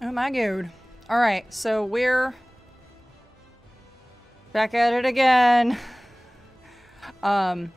Oh my god. Alright, so we're back at it again. um,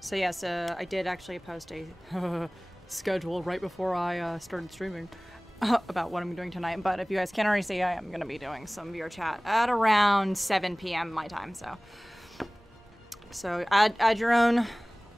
so yes, uh, I did actually post a schedule right before I uh, started streaming about what I'm doing tonight. But if you guys can't already see, I am going to be doing some VR chat at around 7 p.m. my time. So, so add add your own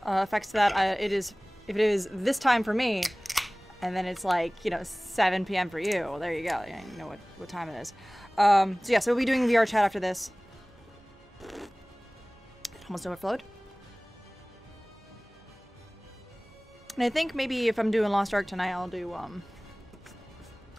uh, effects to that. I, it is if it is this time for me, and then it's like you know 7 p.m. for you. Well, there you go. You know what what time it is. Um, so yeah, so we'll be doing VR chat after this. It Almost overflowed. And I think maybe if I'm doing Lost Ark tonight, I'll do um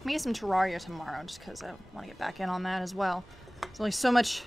maybe some Terraria tomorrow, just because I want to get back in on that as well. There's only so much,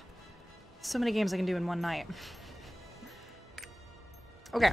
so many games I can do in one night. okay.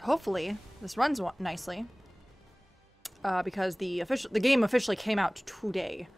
Hopefully this runs nicely, uh, because the official the game officially came out today.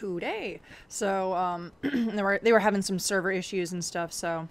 today. So um, they were they were having some server issues and stuff. So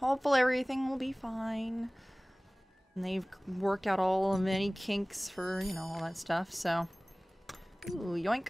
hopefully everything will be fine. And they've worked out all of any kinks for you know all that stuff. So ooh yoink.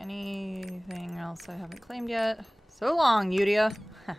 Anything else I haven't claimed yet? So long, Yudia.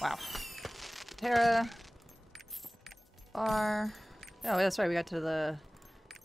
Wow. Terra. Bar. Oh, that's right. We got to the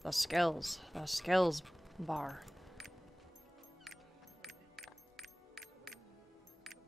the skills. The skills bar.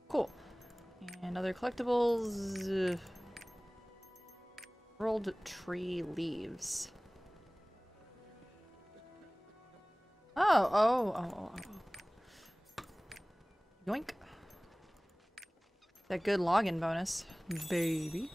Cool. And other collectibles. Uh, world tree leaves. Oh, oh, oh, oh, oh. Yoink. That good login bonus, baby.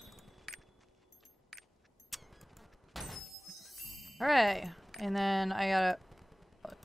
Alright, and then I gotta...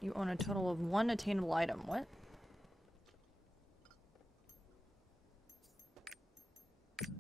You own a total of one attainable item. What?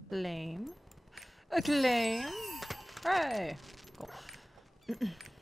Claim. A claim. Hooray. Cool.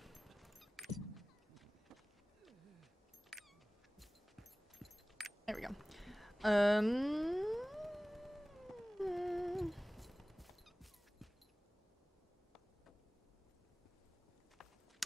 there we go. Um...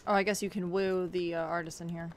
Oh, I guess you can woo the uh, artisan here.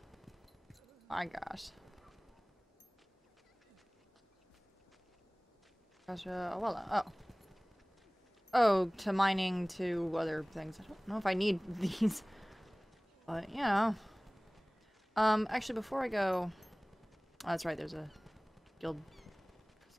My gosh. Gotcha. Oh, well, oh. Oh, to mining to other things. I don't know if I need these. But, you know. Um, actually, before I go... Oh, that's right, there's a guild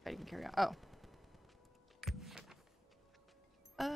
I can carry out. Oh. Uh,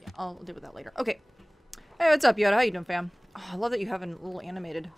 yeah, I'll deal with that later. Okay. Hey, what's up, Yoda? How you doing, fam? Oh, I love that you have a little animated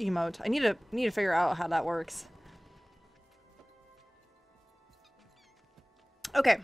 emote. I need to need to figure out how that works. Okay.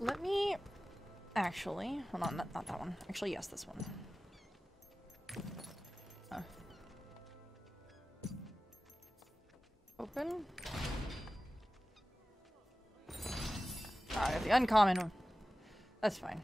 Let me actually hold on, not, not that one. Actually, yes, this one. Open. Ah, Alright, the uncommon one. That's fine.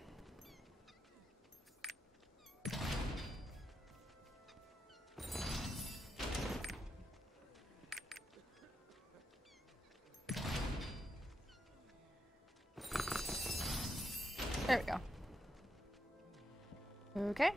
There we go. Okay.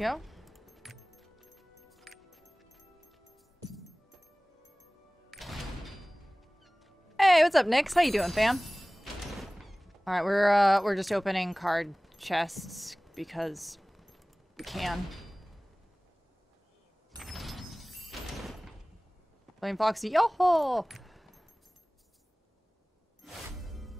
Go. Hey, what's up, Nix? How you doing, fam? All right, we're uh, we're just opening card chests because we can. Flame Foxy, yo -ho!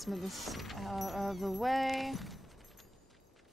Some of this out of the way.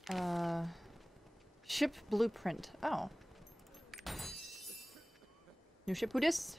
Uh. Ship blueprint. Oh. New ship who this?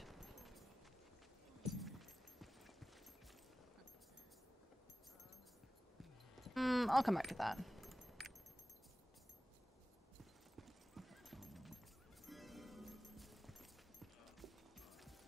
Um, I'll come back to that.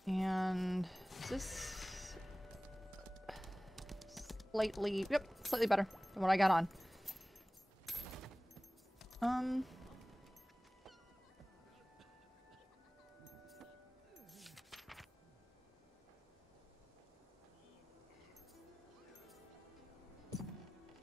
And is this slightly, yep, slightly better than what I got on. Um,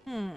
Hmm.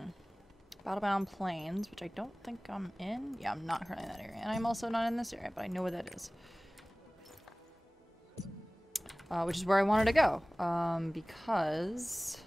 Battlebound Plains, which I don't think I'm in. Yeah, I'm not currently in that area. And I'm also not in this area, but I know where that is. Uh, which is where I wanted to go. Um, because...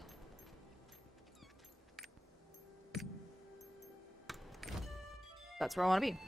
That's where I want to be.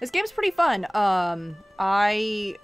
This game's pretty fun. Um, I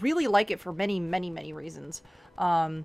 really like it for many, many, many reasons. Um,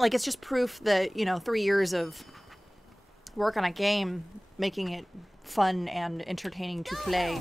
like it's just proof that you know three years of work on a game making it fun and entertaining to play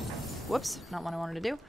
whoops not what i wanted to do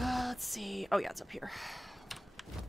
uh, let's see oh yeah it's up here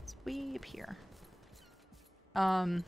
it's way up here um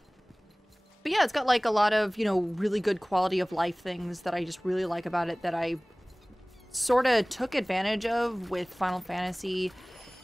but yeah it's got like a lot of you know really good quality of life things that i just really like about it that i sort of took advantage of with final fantasy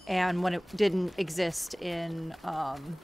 and when it didn't exist in um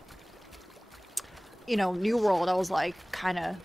you know, New World, I was like kind of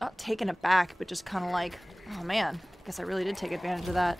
not taken aback, but just kind of like, oh man, I guess I really did take advantage of that,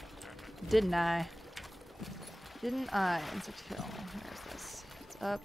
didn't I? Didn't I? Insect Hill. Where's this? It's up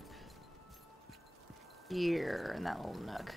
here in that little nook.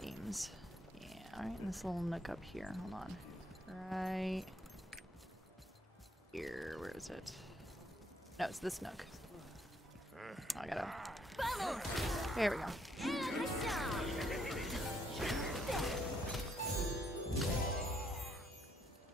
Seems. Yeah, alright, in this little nook up here. Hold on. Right here. Where is it? No, it's this nook. Oh, I gotta. There we go.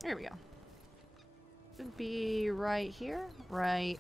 There we go. Should be right here. Right.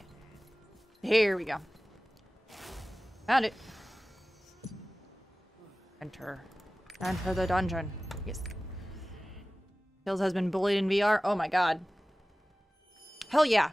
Here we go. Found it. Enter. Enter the dungeon. Yes. Hills has been bullied in VR. Oh my god. Hell yeah.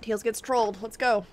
Tails gets trolled. Let's go.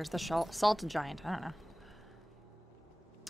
Where's the salt giant? I don't know.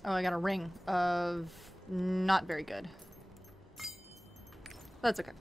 Oh, I got a ring of not very good. That's okay.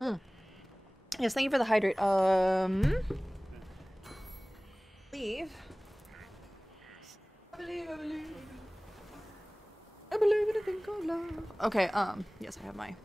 Hmm. Yes, thank you for the hydrate. Um believe. I believe, I believe. I believe in a thing called love. Okay, um, yes, I have my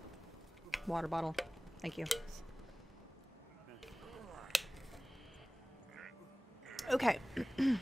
water bottle. Thank you. Okay.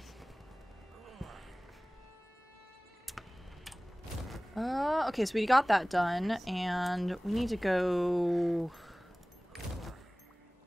uh, okay, so we got that done, and we need to go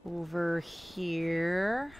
over here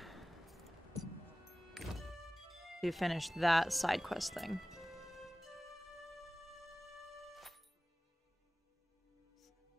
to finish that side quest thing.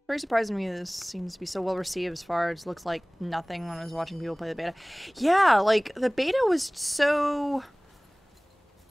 Very surprising to me this seems to be so well received as far as looks like nothing when I was watching people play the beta. Yeah, like the beta was so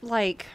like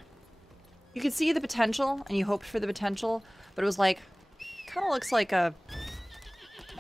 you could see the potential and you hoped for the potential, but it was like kind of looks like a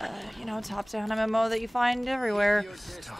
uh, you know, top-down MMO that you find everywhere.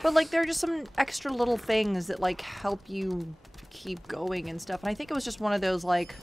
But, like, there are just some extra little things that, like, help you keep going and stuff. And I think it was just one of those, like...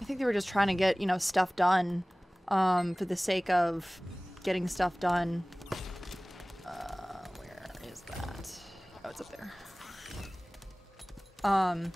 I think they were just trying to get, you know, stuff done um, for the sake of getting stuff done. Uh, where is that? Oh, it's up there. Um,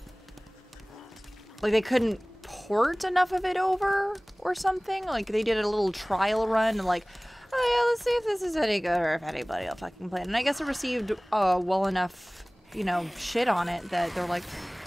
like they couldn't port enough of it over or something. Like they did a little trial run and like, oh yeah, let's see if this is any good or if anybody will fucking play it. And I guess it received uh, well enough, you know, shit on it that they're like,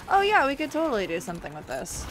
oh yeah, we could totally do something with this.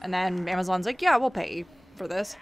And then Amazon's like, yeah, we'll pay for this.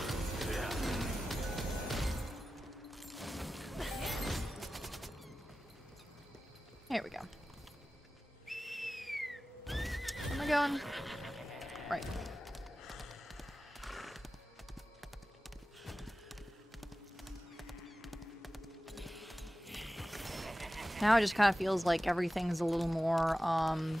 Now it just kind of feels like everything's a little more, um,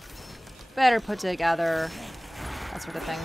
better put together, that sort of thing.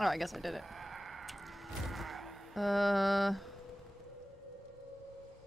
Oh, I guess I did it. Uh.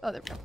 Oh, there we go.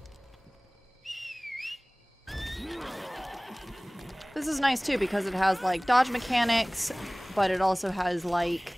This is nice too because it has like dodge mechanics, but it also has like,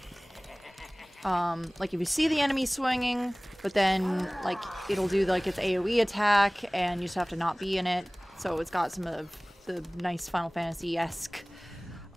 um, like if you see the enemy swinging, but then like it'll do like its AOE attack, and you just have to not be in it. So it's got some of the nice Final Fantasy esque,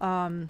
um,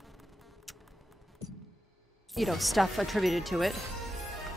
you know, stuff attributed to it.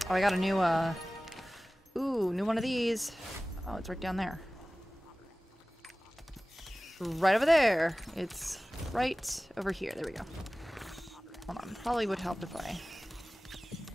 Oh, I got a new, uh... Ooh, new one of these. Oh, it's right down there. Right over there. It's right over here. There we go. Hold on. Probably would help if I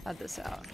had this out.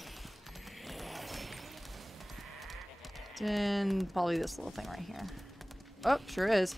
Then probably this little thing right here. Oh, sure is.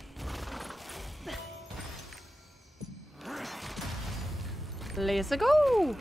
Let's go!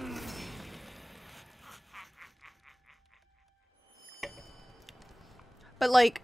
But like,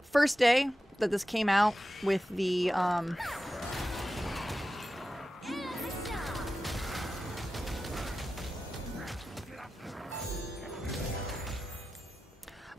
first day that this came out with the, um...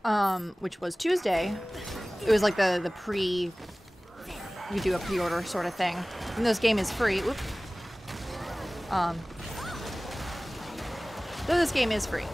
Um, which was Tuesday. It was like the, the pre... You do a pre-order sort of thing. And this game is free. Um... Though this game is free.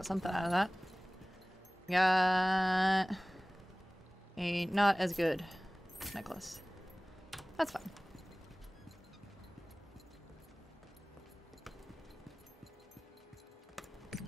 Got something out of that. Got a not as good necklace. That's fine.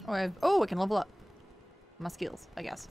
Oh, I have, oh, I can level up my skills, I guess.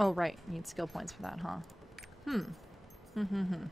Oh, right. Need skill points for that, huh? Hmm. Hmm, hmm, hmm.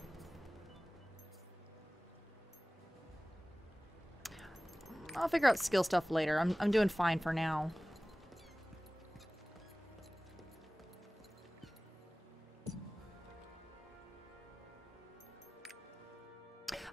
I'll figure out skill stuff later. I'm, I'm doing fine for now.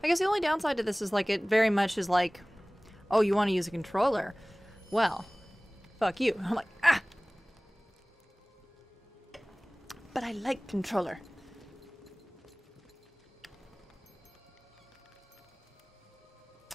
I guess the only downside to this is like it very much is like, oh, you want to use a controller? Well, fuck you. I'm like, ah! But I like controller.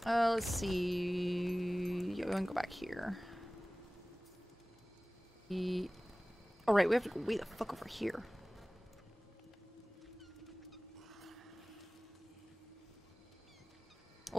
Uh, let's see. Yeah, we want to go back here. The... Oh, right, we have to go way the fuck over here.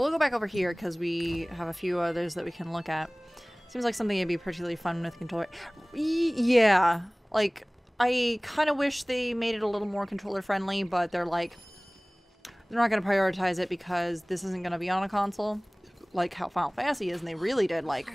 We'll go back over here because we have a few others that we can look at. Seems like something that'd be particularly fun with controller. Y yeah, like I kind of wish they made it a little more controller friendly, but they're like, they're not going to prioritize it because this isn't going to be on a console like how Final Fantasy is, and they really did like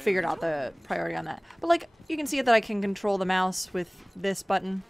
figured out the priority on that. But like you can see that I can control the mouse with this button.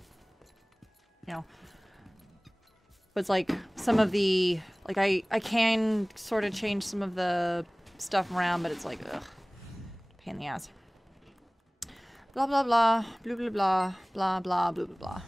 You know. But it's like some of the like I I can sort of change some of the stuff around, but it's like ugh, pain in the ass. Blah blah blah, blah blah blah, blah blah blah blah blah.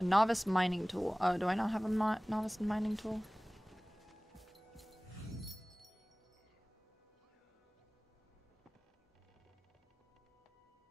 A novice mining tool. Oh, do I not have a novice mining tool?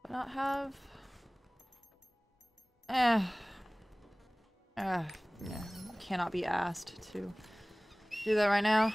Do I not have? Eh. Eh. Yeah. Cannot be asked to do that right now.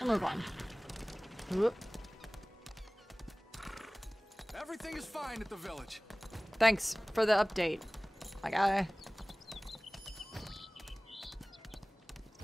We'll move on. Whoop. Everything is fine at the village. Thanks for the update, my guy.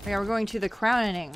Yeah, we're going to the crowning.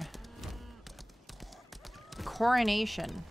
Coronation.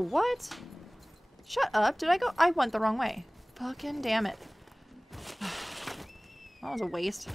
What? Shut up. Did I go? I went the wrong way. Fucking damn it. that was a waste.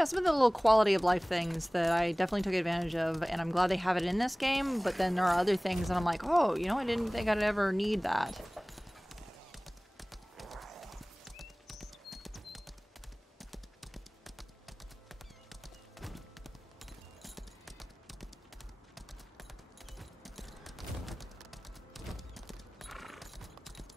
yeah, some of the little quality of life things that I definitely took advantage of, and I'm glad they have it in this game, but then there are other things that I'm like, oh, you know, I didn't think I'd ever need that.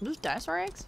Those dinosaur eggs?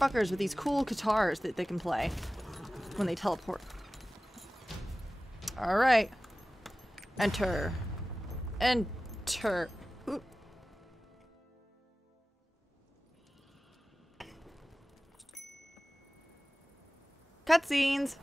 Motherfuckers with these cool guitars that they can play when they teleport. Alright. Enter. Enter. Oop. Cutscenes!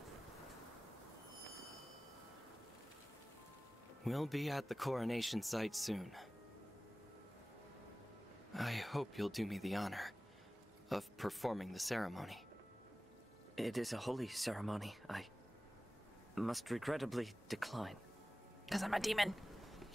We'll be at the coronation site soon. I hope you'll do me the honor of performing the ceremony. It is a holy ceremony. I must regrettably decline. Because I'm a demon.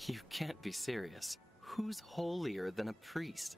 You can't be serious. Who's holier than a priest?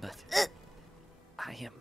but I am.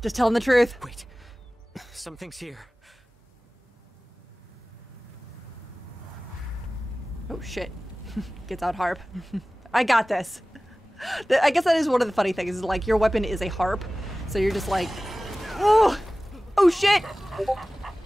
Just tell him the truth. Wait. Something's here. Oh shit. Gets out harp. I got this. I guess that is one of the funny things, like your weapon is a harp. So you're just like, oh, oh shit.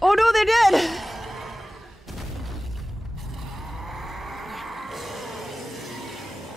Oh no, they're dead.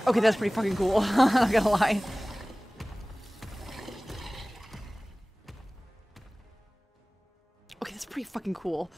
Okay, that's pretty fucking cool. I'm not gonna lie. Okay, that's pretty fucking cool.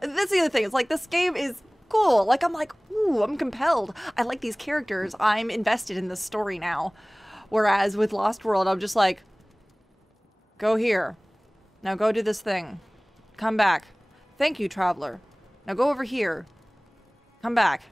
That's the other thing. It's like this game is cool. Like, I'm like, ooh, I'm compelled. I like these characters. I'm invested in this story now. Whereas with Lost World, I'm just like, go here. Now go do this thing. Come back. Thank you, Traveler. Now go over here. Come back.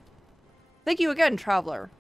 Thank you again, Traveler.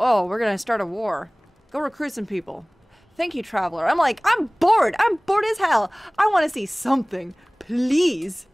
Oh, we're gonna start a war. Go recruit some people. Thank you, Traveler. I'm like, I'm bored. I'm bored as hell. I want to see something. Please.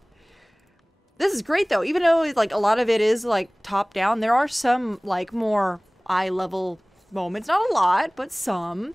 This is great though. Even though like a lot of it is like top down, there are some like more eye level moments. Not a lot, but some.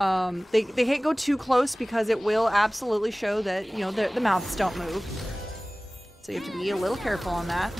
Um, they, they can't go too close because it will absolutely show that, you know, the, the mouths don't move. So you have to be a little careful on that.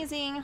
Amazing.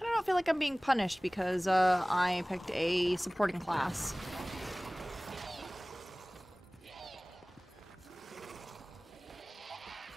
I don't feel like I'm being punished because uh, I picked a supporting class.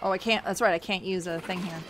Oh, I can't. That's right. I can't use a thing here.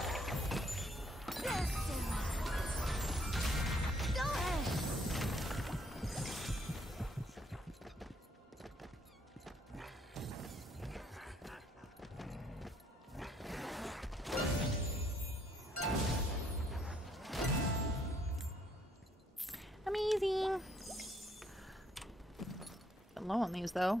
Though.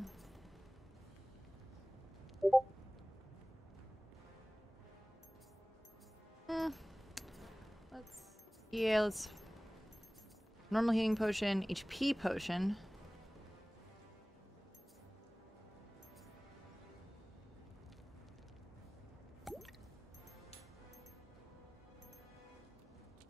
Hmm. Let's yeah, let's normal healing potion, HP potion.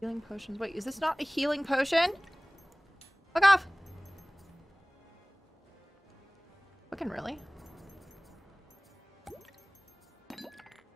Healing potions. Wait, is this not a healing potion? Fuck off! Fucking really?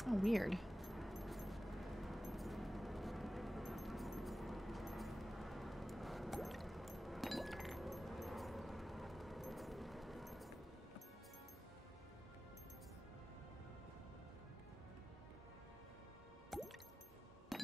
Oh, weird.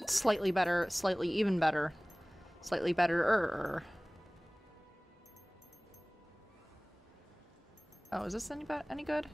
Slightly better, slightly even better. Slightly better -er. Oh, is this any any good?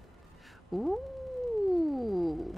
Ooh.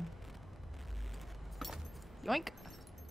Yoink.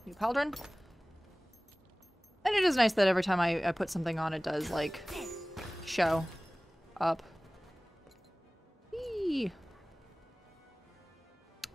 New Pauldron. And it is nice that every time I, I put something on, it does, like, show up. Eee.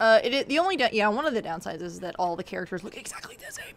Uh, it, the only, yeah, one of the downsides is that all the characters look exactly the same.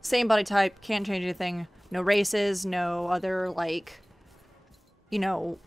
Same body type, can't change anything. No races, no other, like, you know,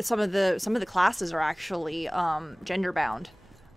some of the some of the classes are actually um, gender bound,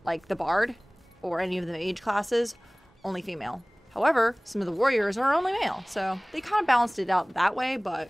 like the bard or any of the mage classes, only female. However, some of the warriors are only male, so they kind of balanced it out that way. But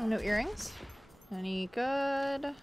oh, no earrings. Any good?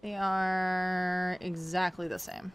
They are exactly the same.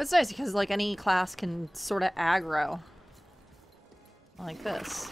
It's nice because like any class can sort of aggro like this.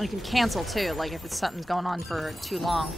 You can cancel too, like if it's something's going on for too long.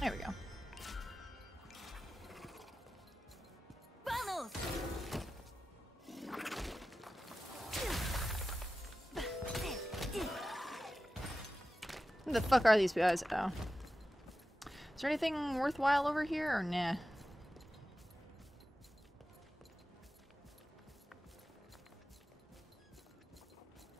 There we go. The fuck are these guys? Oh. Is there anything worthwhile over here or nah?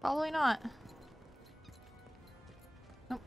Probably not. Nope.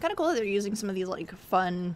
Kind of cool that they're using some of these like fun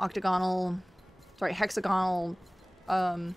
octagonal sorry, hexagonal um,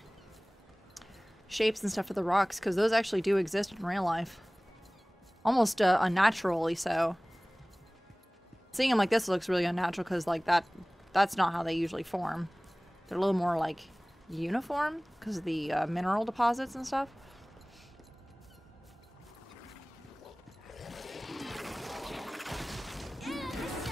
shapes and stuff for the rocks, because those actually do exist in real life. almost uh, unnaturally so. Seeing them like this looks really unnatural because like that, that's not how they usually form. They're a little more like uniform because of the uh, mineral deposits and stuff.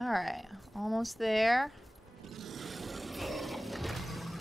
Alright, almost there.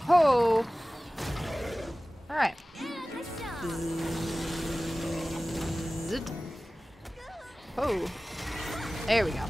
Ho! Alright. Zit. Oh. There we go.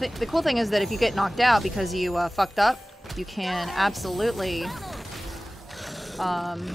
The, the cool thing is that if you get knocked out because you uh, fucked up, you can absolutely um,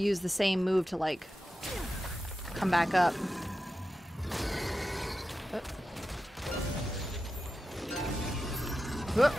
use the same move to like come back up. Oh. Whoop.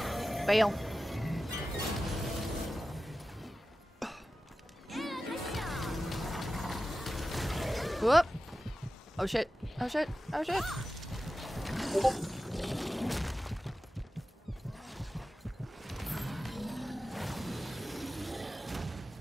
Fail. Whoop. Oh shit. Oh shit. Oh shit.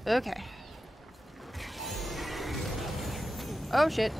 Okay. Oh shit.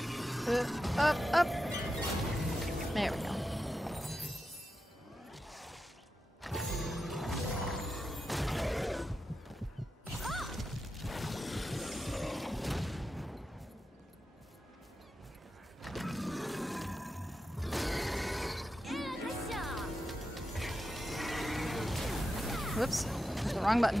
Whoops, that's the wrong button.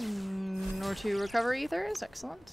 Mm, Or to recover ethers, excellent.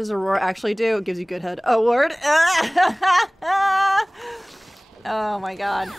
Does Aurora actually do? It gives you good head. Award? oh my god.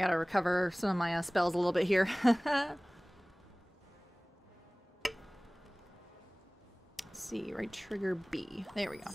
Gotta recover some of my uh, spells a little bit here. See, right trigger B. There we go.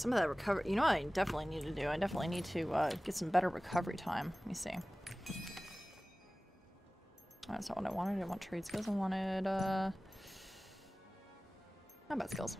Some of that recovery. You know what I definitely need to do? I definitely need to uh, get some better recovery time. Let me see. That's not what I wanted. I want trade skills. I wanted, uh... Combat skills.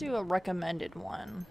Do a recommended one.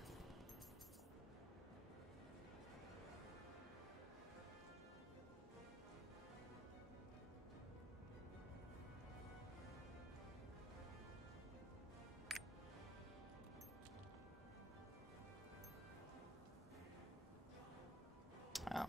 Oh.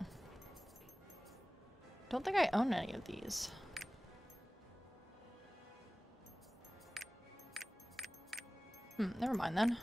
Don't think I own any of these. Hmm, never mind then.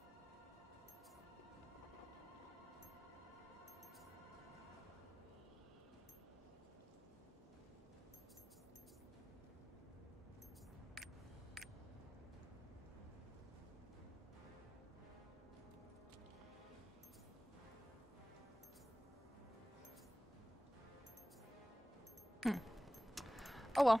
Oh well.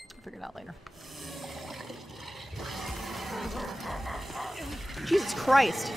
I'll figure it out later. Jesus Christ.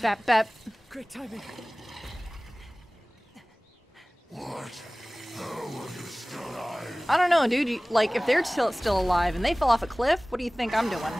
Bap bap. Great timing. I don't know, dude. You, like, if they're still, still alive and they fell off a cliff, what do you think I'm doing?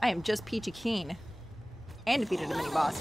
I am just Peachy Keen. And defeated a mini-boss.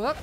Whoop.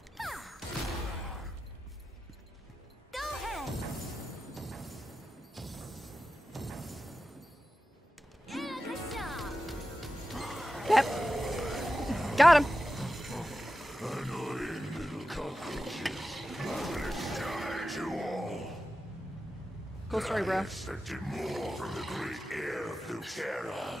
Story, bro. I expected more from the great heir of Luterra.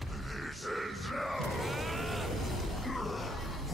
This ends now.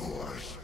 What?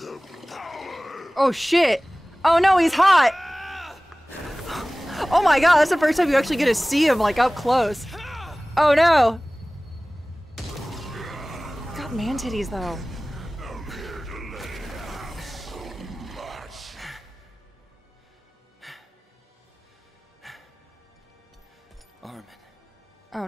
The power. Oh shit! Oh no, he's hot! Oh my god, that's the first time you actually get to see him like up close. Oh no! Got man titties though.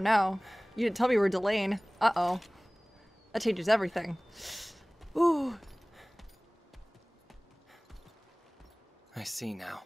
No. You didn't tell me we were delaying. Uh-oh. That changes everything. Ooh. I see now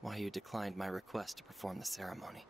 why you declined my request to perform the ceremony.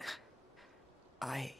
I.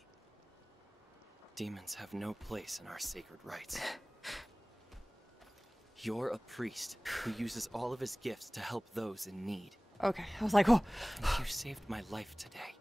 Demons have no place in our sacred rites. You're a priest who uses all of his gifts to help those in need. Okay. I was like, oh. And you saved my life today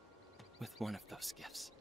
with one of those gifts.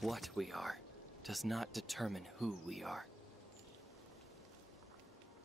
What we are does not determine who we are.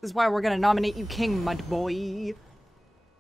This is why we're gonna nominate you king, my boy.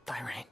Thirain.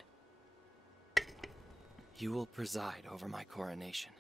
You will preside over my coronation.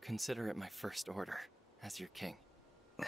Consider it my first order as your king.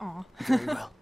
Aw. Very well.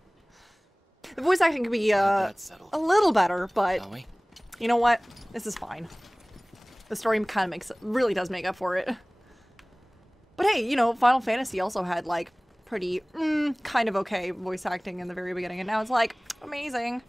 The voice acting could be, uh, a little better, but you know what? This is fine. The story kind of makes, really does make up for it. But hey, you know, Final Fantasy also had, like, pretty, mm, kind of okay voice acting in the very beginning, and now it's, like, amazing.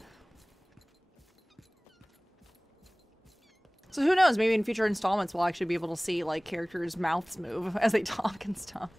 So who knows, maybe in future installments we'll actually be able to see, like, characters' mouths move as they talk and stuff.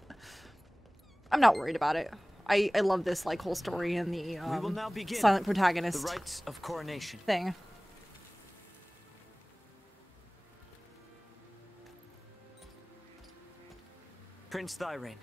I'm not worried about it. I, I love this, like, whole story and the, um, we will now begin silent the protagonist rites of coronation. thing. Prince Thirain,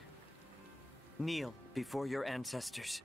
kneel before your ancestors.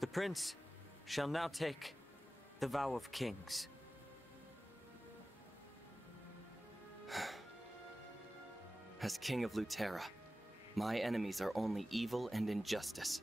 The prince shall now take the vow of kings. As king of Luterra, my enemies are only evil and injustice.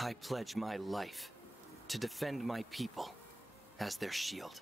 I pledge my life to defend my people as their shield.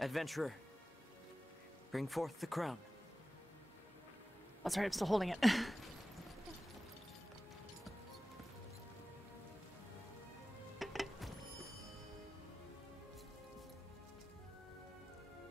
Adventurer, bring forth the crown. Oh, That's right, I'm still holding it.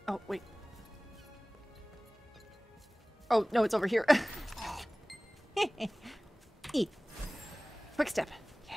oh, wait. Oh, no, it's over here. e. Quick step. Yeah.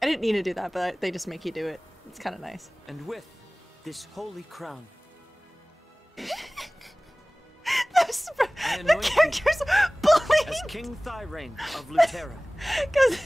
I didn't need to do that, but they just make you do it. It's kind of nice. And with this holy crown, Those, the characters as King Thirain of Luterra, because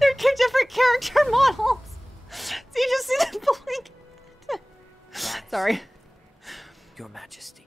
they're two different character models. So you just see them bullying. Sorry. Your Majesty.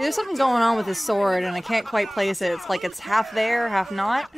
There's something going on with his sword, and I can't quite place it. It's like it's half there, half not.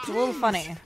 It's a little funny.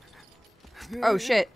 Oh shit.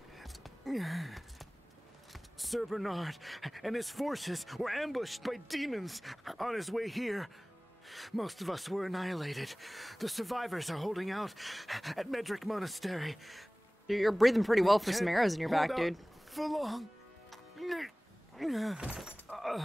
Sir Bernard and his forces were ambushed by demons on his way here. Most of us were annihilated. The survivors are holding out at Medrick Monastery. You're you're breathing pretty well for some arrows in your back, dude. For long. Uh,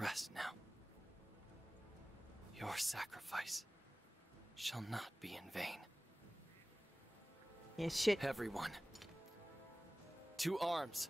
Rest now. Your sacrifice shall not be in vain. Yeah, shit. Everyone, to arms.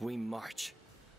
We march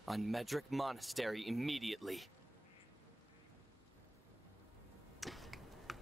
on Medrick Monastery immediately.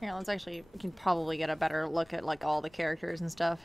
Here, let's actually, we can probably get a better look at like all the characters and stuff.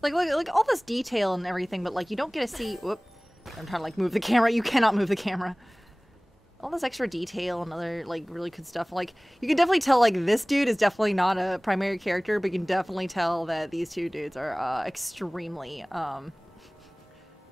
Like, look, like all this detail and everything, but like you don't get to see. Whoop! I'm trying to like move the camera. You cannot move the camera. all this extra detail and other like really good stuff. Like you can definitely tell like this dude is definitely not a primary character, but you can definitely tell that these two dudes are uh, extremely um,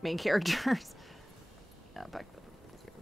main characters. yeah, back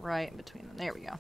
right in between them. There we go.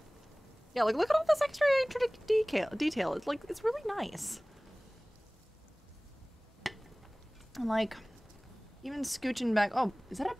Yeah, like look at all this extra intricate detail. Detail. It's like it's really nice. And like, even scooching back. Oh, is that a?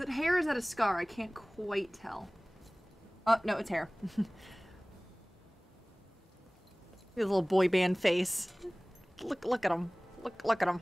It hair? Is that a scar? I can't quite tell. Oh no, it's hair. His little boy band face. Look, look at him. Look, look at him.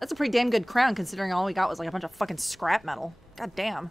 That's a pretty damn good crown considering all we got was like a bunch of fucking scrap metal. God damn.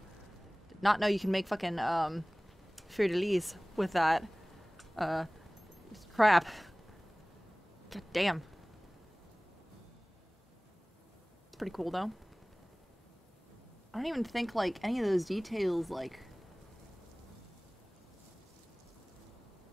Did not know you can make fucking um, fleur de lis with that. Uh, crap. God damn. Pretty cool though. I don't even think like any of those details like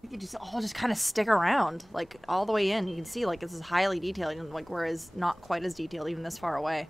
think it just all just kind of stick around like all the way in. You can see like this is highly detailed and like whereas not quite as detailed even this far away.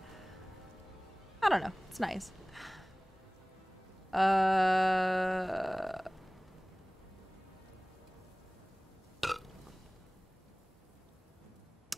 I don't know. It's nice. Uh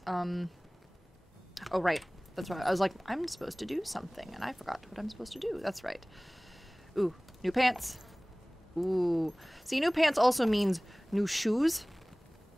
Um Oh right. That's right. I was like, I'm supposed to do something, and I forgot what I'm supposed to do. That's right. Ooh, new pants. Ooh. See, new pants also means new shoes.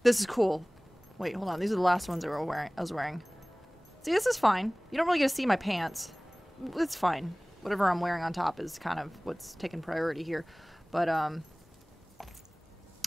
This is cool. Wait, hold on. These are the last ones I, were wearing, I was wearing. See, this is fine. You don't really get to see my pants. It's fine. Whatever I'm wearing on top is kind of what's taking priority here. But, um...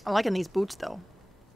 I'm liking these boots, though.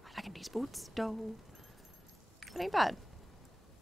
I'm liking these boots, though. It ain't bad.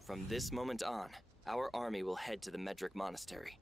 From this moment on, our army will head to the Medrick Monastery.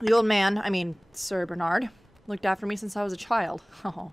The old man, I mean, Sir Bernard, looked after me since I was a child. Oh.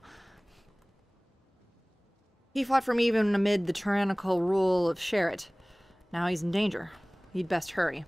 He fought for me even amid the tyrannical rule of Sherrit. Now he's in danger. You'd best hurry.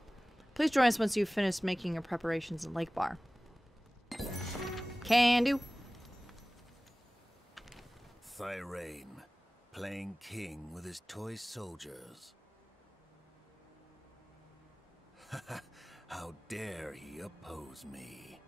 Please join us once you've finished making your preparations in Lakebar. Can do. Thirain, playing king with his toy soldiers. How dare he oppose me?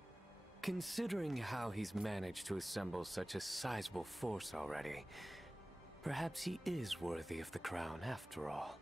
Considering how he's managed to assemble such a sizable force already, perhaps he is worthy of the crown after all.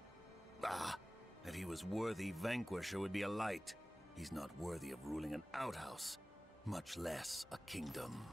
Ah, if he was worthy, Vanquisher would be a light. He's not worthy of ruling an outhouse, much less a kingdom.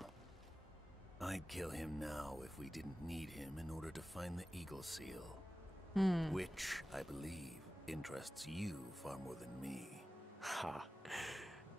I'd kill him now if we didn't need him in order to find the Eagle Seal. Which, I believe, interests you far more than me. Ha.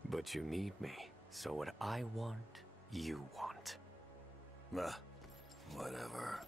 But you need me, so what I want, you want. Ah, whatever.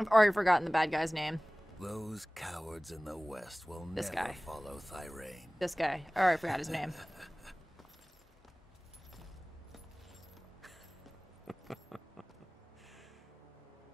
I've already forgotten the bad guy's name. Those cowards in the West will This never guy. follow Thirain. This guy. I already forgot his name.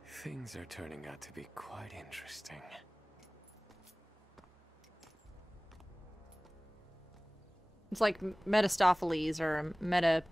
Things are turning out to be quite interesting. It's like Metastopheles or Meta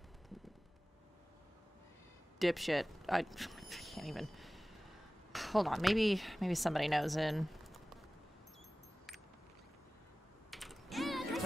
dipshit. I can't even. Hold on, maybe maybe somebody knows in.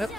Oop.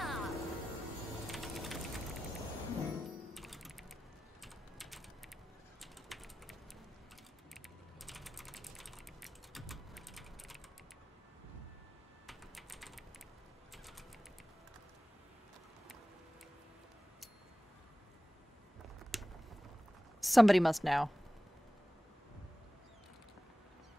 Somebody must know.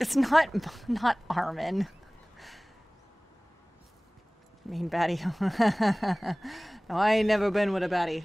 It's not not Armin. Mean baddie. no, I ain't never been with a baddie.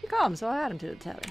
He come, so I add him to the telly.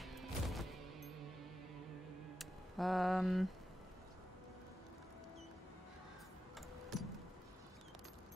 Um.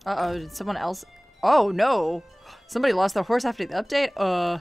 Uh oh, did someone else? Oh no! Somebody lost their horse after the update? Uh.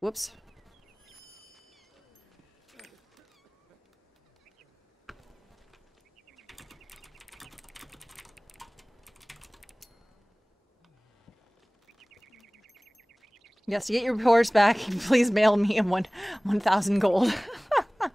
Whoops. Yes, to get your horse back, please mail me one one thousand gold.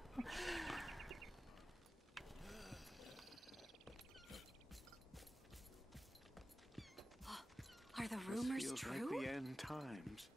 Are the rumors Feels true? like the end times.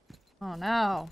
oh no.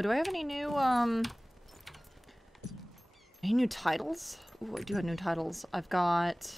Oh, do I have any new um any new titles? Ooh, I do have new titles. I've got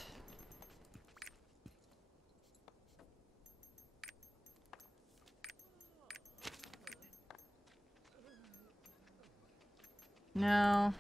No.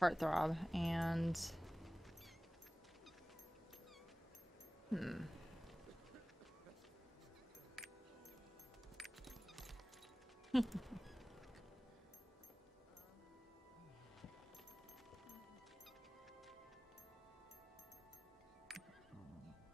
Heartthrob and Hmm.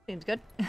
Seems good.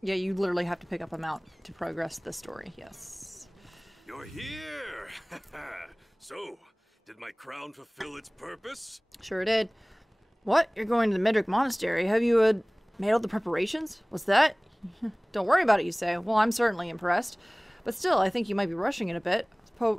yeah, you literally have to pick up a mount to progress the story, yes. You're here! so, did my crown fulfill its purpose? Sure did. What? You're going to the Medrick Monastery? Have you uh, made all the preparations? What's that? Don't worry about it, you say. Well, I'm certainly impressed. But still, I think you might be rushing it a bit.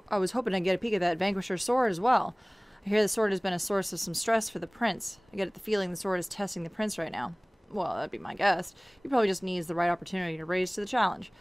I was hoping to get a peek at that Vanquisher sword as well. I hear the sword has been a source of some stress for the prince. I get the feeling the sword is testing the prince right now. Well, that'd be my guess. He probably just needs the right opportunity to raise to the challenge.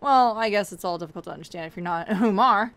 Well, I guess it's all difficult to understand if you're not Umar.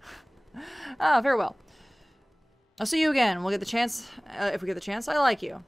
ah, farewell. I'll see you again. We'll get the chance. Uh, if we get the chance, I like you.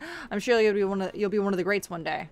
I'm sure you'll be one of you'll be one of the greats one day.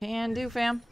Can do, fam.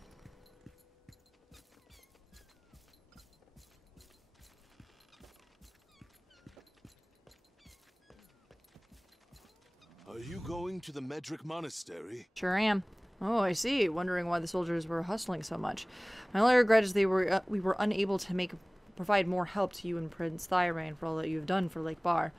Are you going to the Medrick Monastery? Sure am. Oh, I see. Wondering why the soldiers were hustling so much. My only regret is they were uh, we were unable to make provide more help to you and Prince Thirain for all that you've done for Lakebar.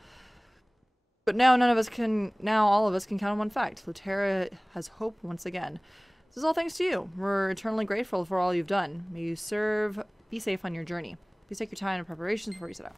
But now none of us can now all of us can count on one fact. Luterra has hope once again. This is all thanks to you. We're eternally grateful for all you've done. May you serve be safe on your journey. Please take your time and preparations before you set out.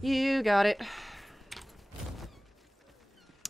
You got it.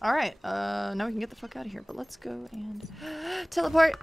Alright, uh, now we can get the fuck out of here, but let's go and teleport.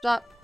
Stop.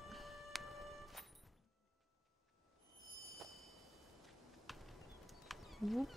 Whoop.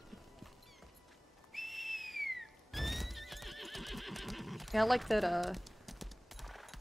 Yeah, I like that, uh,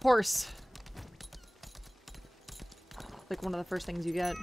horse. Like one of the first things you get.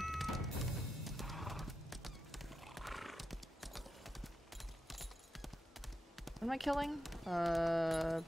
What am I killing? Uh,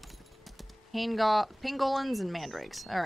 Pango pangolins and mandrakes. All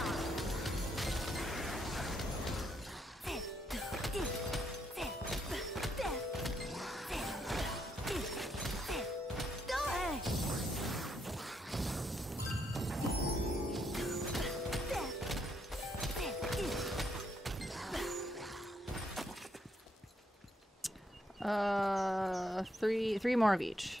three, more of each.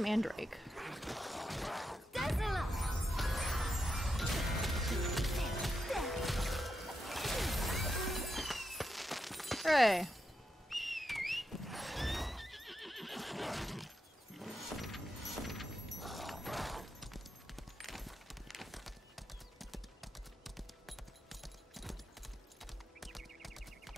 One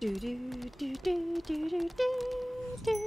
Do do do do do do do do.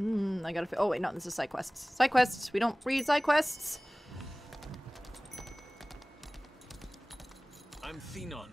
Mm, I gotta. Oh wait, no, this is side quests. Side quests. We don't read side quests. I'm Thenon,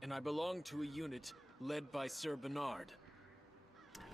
and I belong to a unit led by Sir Bernard.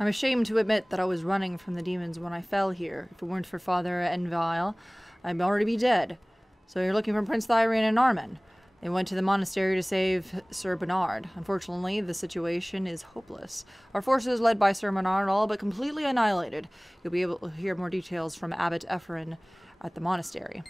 I'm ashamed to admit that I was running from the demons when I fell here. If it weren't for Father Envile, I'd already be dead. So you're looking for Prince Thirain and Armin. They went to the monastery to save Sir Bernard. Unfortunately, the situation is hopeless. Our forces, led by Sir Bernard, are all but completely annihilated. You'll be able to hear more details from Abbot Ephraim at the monastery.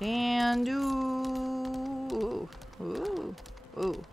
And ooh, ooh, ooh,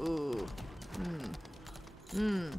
ooh, hmm. Hmm.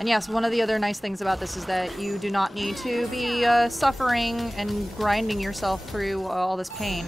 And yes, one of the other nice things about this is that you do not need to be uh, suffering and grinding yourself through all this pain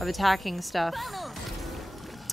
of attacking stuff.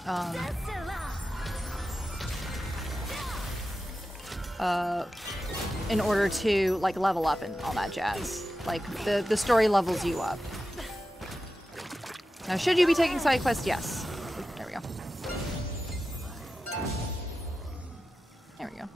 Um, uh, in order to like level up and all that jazz. Like the the story levels you up. Now, should you be taking side quests? Yes. There we go. There we go.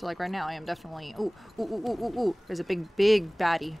So like right now, I am definitely. Ooh, ooh, ooh, ooh, ooh. There's a big, big baddie.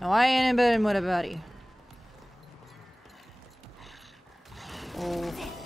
No, I ain't in bed with a baddie. Oh.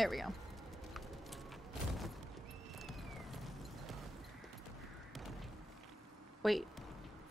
There we go. Wait.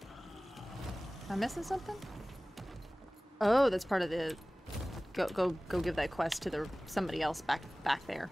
Am I missing something? Oh, that's part of the go go go give that quest to the somebody else back back there.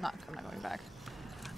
Not I'm not going back.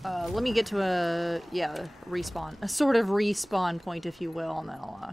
Uh, let me get to a yeah respawn, a sort of respawn point, if you will, and then I'll uh,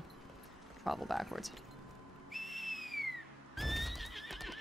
travel backwards.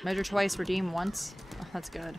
Measure twice, redeem once. Oh, that's good.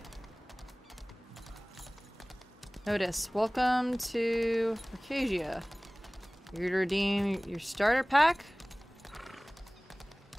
Notice, welcome to Arcadia. Here to redeem your starter pack.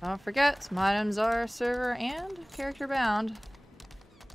Don't forget, some items are server and character bound.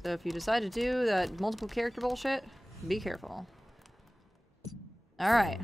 So if you decide to do that multiple character bullshit, be careful. Alright.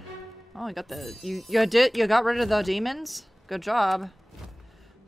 Oh, I got the- you- you did- you got rid of the demons? Good job.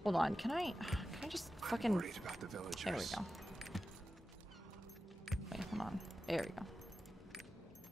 Hold on, can I- can I just fucking- Worried about the villagers. there we go. Wait, hold on. There we go.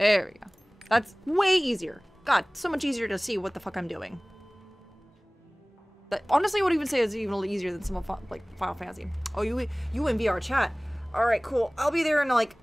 There we go. That's way easier. God, so much easier to see what the fuck I'm doing. That honestly, I would even say is even a little easier than some of like Final Fantasy. Oh, you you in VR chat? All right, cool. I'll be there in like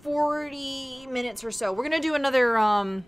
40 minutes or so. We're gonna do another um.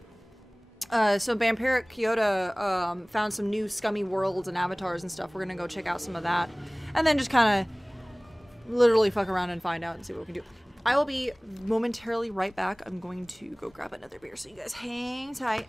Uh, so Vampiric Kyoto um, found some new scummy worlds and avatars and stuff. We're gonna go check out some of that, and then just kind of literally fuck around and find out and see what we can do. I will be momentarily right back. I'm going to go grab another beer, so you guys hang tight.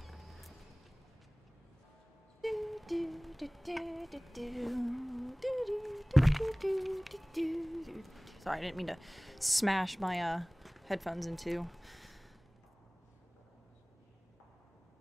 Sorry, I didn't mean to smash my uh, headphones into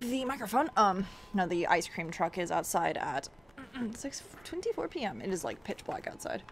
the microphone. Um, no, the ice cream truck is outside at 6:24 p.m. It is like pitch black outside.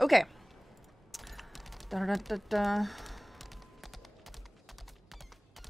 Okay. Da da da da.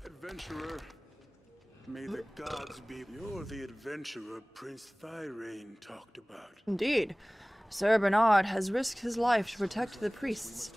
Adventurer, may the gods be. You're the adventurer Prince Thirain talked about. Indeed. Sir Bernard has risked his life to protect the priests.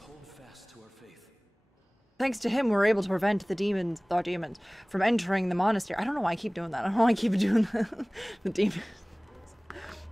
Thanks to him, we're able to prevent the demons, the demons, from entering the monastery. I don't know why I keep doing that. I don't know why I keep doing the, the demons.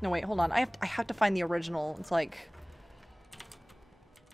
No, wait, hold on. I have to, I have to find the original. It's like,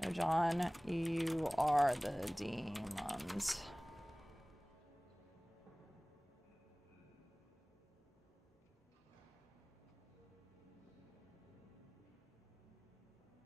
oh, John, you are the demons.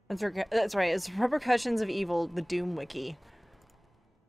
That's, that's right. It's Repercussions of Evil, the Doom Wiki.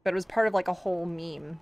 But it was part of like a whole meme.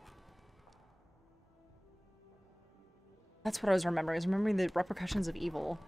That's what I was remembering. I was remembering the Repercussions of Evil.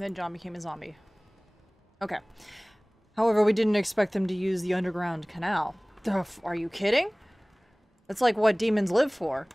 And then John became a zombie. Okay. However, we didn't expect them to use the underground canal. Are you kidding? That's like what demons live for.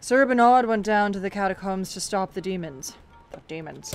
Sir Bernard went down to the catacombs to stop the demons. The demons.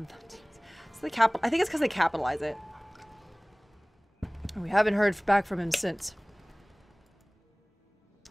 It's the cap- I think it's because they capitalize it. We haven't heard back from him since.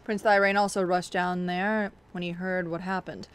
Prince Thirain also rushed down there when he heard what happened.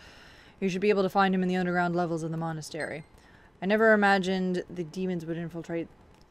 You should be able to find him in the underground levels of the monastery. I never imagined the demons would infiltrate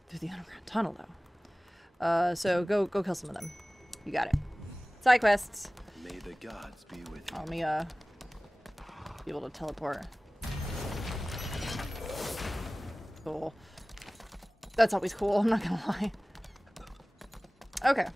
through the underground tunnel, though. Uh, so go go kill some of them. You got it. Side quests. May the gods be with you. Oh, let me uh be able to teleport. Cool. That's always cool. I'm not gonna lie. Okay.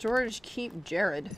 Storage keep Jared.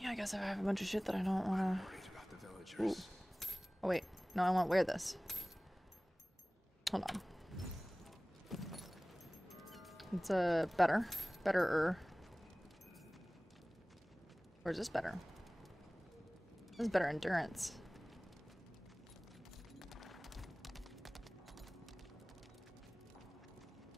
Yeah, I guess I have a bunch of shit that I don't wanna. Ooh. Oh wait, no, I won't wear this. Hold on. It's a uh, better, better-er. Or is this better? This is better endurance.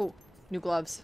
Oh, new gloves.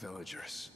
Villagers.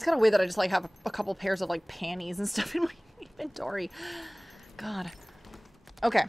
It's kind of weird that I just like have a, couple pairs of like panties and stuff in my inventory. God. Okay.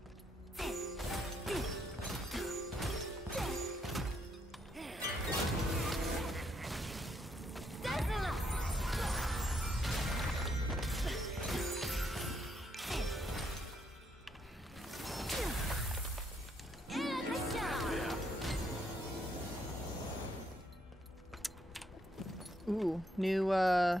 New, uh...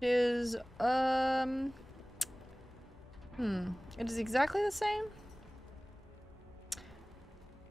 Is, um... Hmm. It is exactly the same?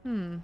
Hmm.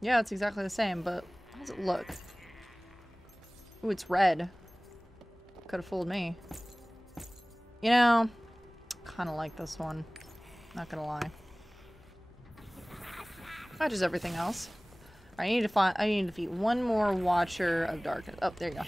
Yeah, it's exactly the same, but how does it look? Ooh, it's red. Could have fooled me. You know, kind of like this one. Not gonna lie. Matches everything else. I need to find. I need to defeat one more Watcher of Darkness. Oh, there you go.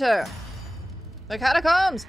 Enter the catacombs.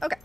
Okay.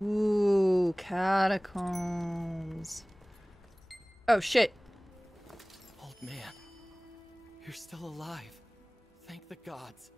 Ooh, catacombs. Oh shit. Old man, you're still alive. Thank the gods.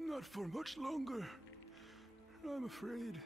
Not for much longer. I'm afraid.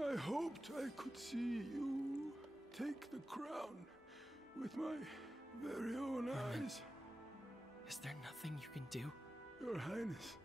I hoped I could see you take the crown with my very own eyes. Is there nothing you can do? Your Highness,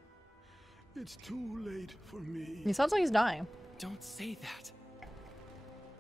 it's too late for me. He sounds like he's dying. Don't say that.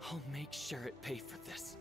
I'll make sure it pay for this.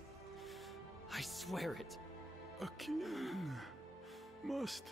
I swear it. A king must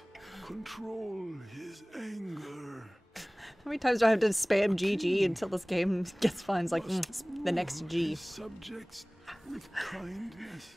control his anger. How many times do I have to spam GG until this game gets fun? It's like mm, the next G. Subjects with kindness.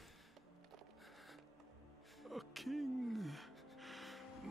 A king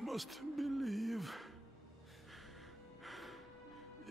must believe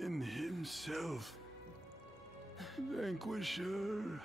in himself. Vanquisher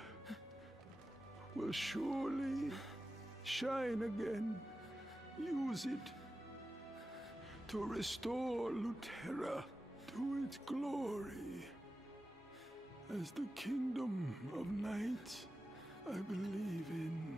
will surely shine again. Use it to restore Luterra to its glory. As the kingdom of night I believe in.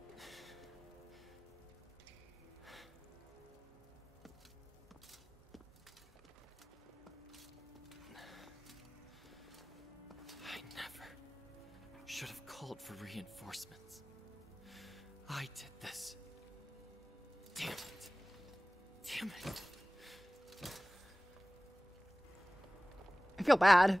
feel bad.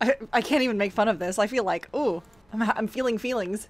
I, I can't even make fun of this. I feel like, ooh, I'm, I'm feeling feelings.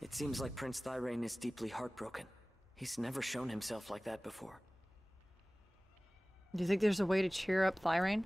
It seems like Prince Thirain is deeply heartbroken. He's never shown himself like that before. Do you think there's a way to cheer up Thirain?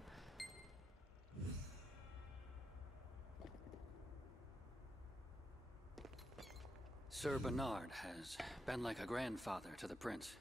Sir Bernard has been like a grandfather to the prince,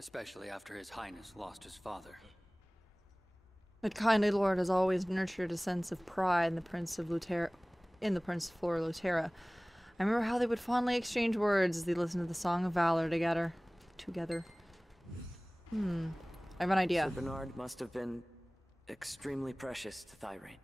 especially after his highness lost his father. That kindly lord has always nurtured a sense of pride in the Prince of Luterra, in the Prince of Flora Luterra. I remember how they would fondly exchange words as they listened to the Song of Valor together. Together. Hmm. I have an idea. Sir Bernard must have been extremely precious to Thirain.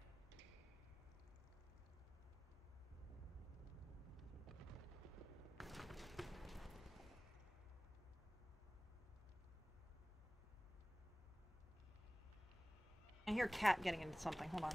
Hear Cat getting into something. Hold on.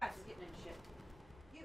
Cat's getting into shit. You.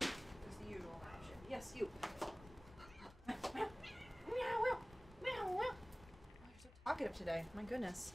It's the usual amount of shit. Yes, you. Meow, meow, meow, meow, meow. Oh, you're so talkative today. My goodness.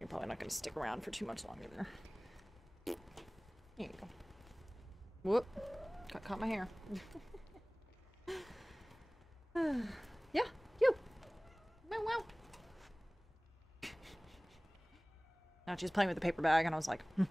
You're probably not going to stick around for too much longer there. There you go. Whoop. Caught my hair. yeah, you. Wow, wow. Now she's playing with the paper bag, and I was like, hmm.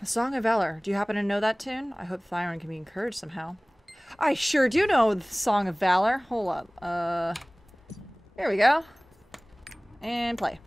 A Song of Valor. Do you happen to know that tune? I hope Thirain can be encouraged somehow. I sure do know the Song of Valor. Hold up. Uh, there we go. And play.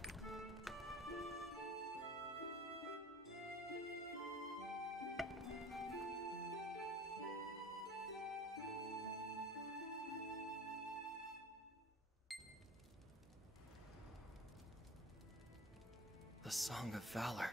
The Song of Valor.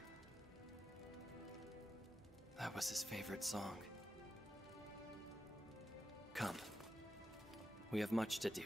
That was his favorite song. Come. We have much to do.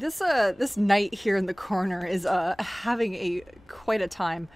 This uh this knight here in the corner is uh having a quite a time.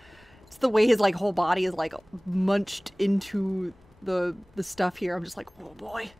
It's the way his like whole body is like munched into the the stuff here. I'm just like, oh boy.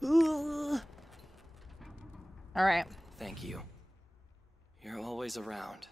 Ugh. All right. Thank you. You're always around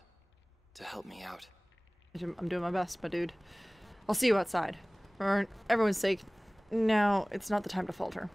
to help me out. I'm doing my best, my dude. I'll see you outside. For everyone's sake, now it's not the time to falter.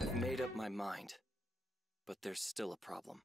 I've made up my mind, but there's still a problem.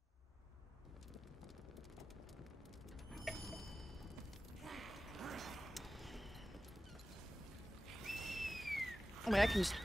I mean, I can just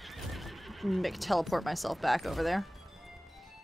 make teleport myself back over there.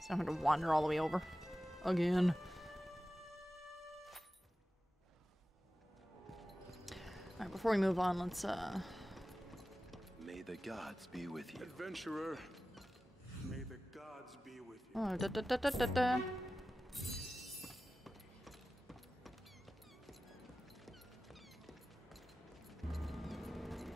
So I don't have to wander all the way over. Again. Alright, before we move on, let's, uh... May the gods be with you. Adventurer, may the gods be with you. Oh, da da da da da da.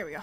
There we go.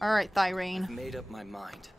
All right, Thirain. I've made up my mind,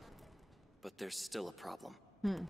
but there's still a problem. Hmm.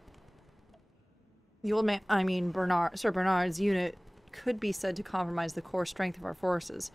The old man, I mean Bernard, Sir Bernard's unit could be said to compromise the core strength of our forces.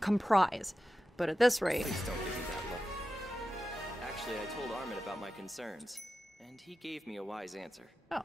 Comprise. But at this rate... Please don't give me that look. Actually, I told Armin about my concerns, and he gave me a wise answer. Oh.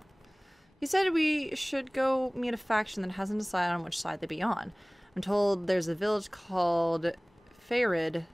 He said we should go meet a faction that hasn't decided on which side they be on. I'm told there's a village called Farid,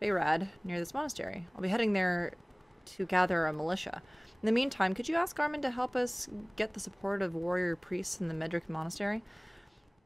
Fayrad near this monastery. I'll be heading there to gather a militia. In the meantime, could you ask Armin to help us get the support of warrior priests in the Medrick monastery?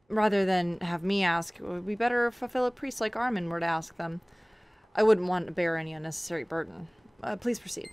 Rather than have me ask, it would be better if a fellow priest like Armin were to ask them. I wouldn't want to bear any unnecessary burden. Uh, please proceed.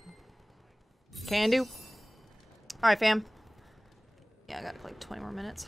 Can do. Alright, fam. Yeah, I got like 20 more minutes.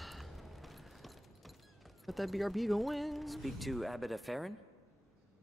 Got that BRB going. Speak to Abbot Ephraim?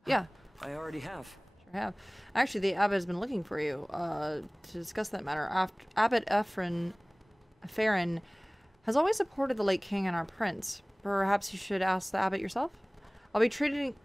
Yeah. I already have. Sure have. Actually, the abbot has been looking for you uh, to discuss that matter. After Abbot Ephraim, Farron has always supported the late king and our prince. Perhaps you should ask the abbot yourself. I'll be treating.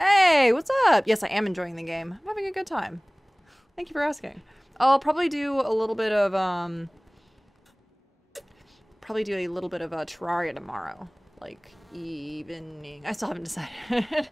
Hey, what's up? Yes, I am enjoying the game. I'm having a good time. Thank you for asking. I'll probably do a little bit of um. Probably do a little bit of a Terraria tomorrow, like evening. I still haven't decided.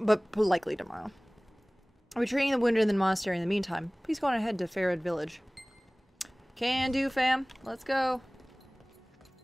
but likely tomorrow. Be treating the wounded in the monastery in the meantime. Please go on ahead to Farad Village. Can do, fam. Let's go.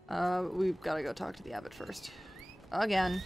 Uh, we've got to go talk to the abbot first. Again.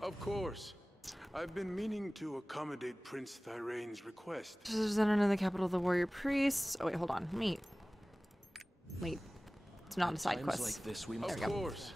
Of course. I've been meaning to accommodate Prince Thirain's request. Represented in the capital of the warrior priests. Oh wait, hold on. Me. Wait. It's not a side quest. Like this, we there of we go. course.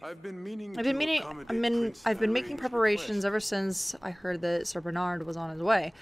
I've been meaning I've been meaning. I've been. I've been making Thirain's preparations ever since I heard that Sir Bernard was on his way.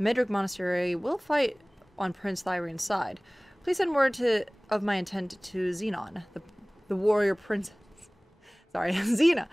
Medrick Monastery will fight on Prince Thirain's side. Please send word to of my intent to Xenon, the the warrior prince. Sorry, Xena,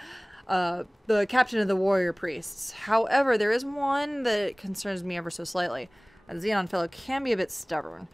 uh, the captain of the warrior priests. However, there is one that concerns me ever so slightly. A Xenon fellow can be a bit stubborn.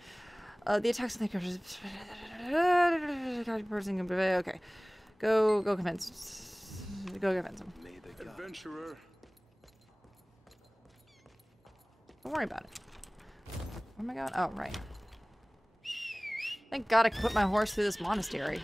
Uh, the attacks on the person. Okay, go go convince. Go convince him. Adventurer. Don't worry about it. Where am I going? Oh, right. Thank God I could put my horse through this monastery.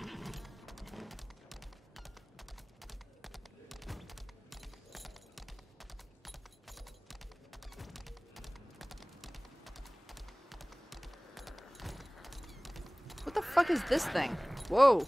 Fuck is this thing? Whoa.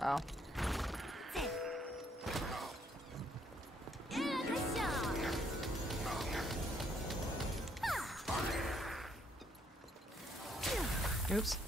Oh. Oops.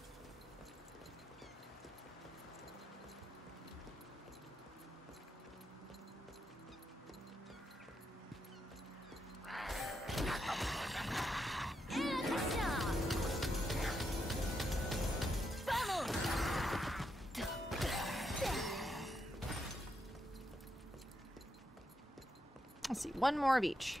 See, one more of each.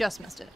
Just missed it.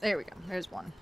There we go. There's one.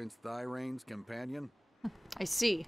Prince Thirain's companion? I see.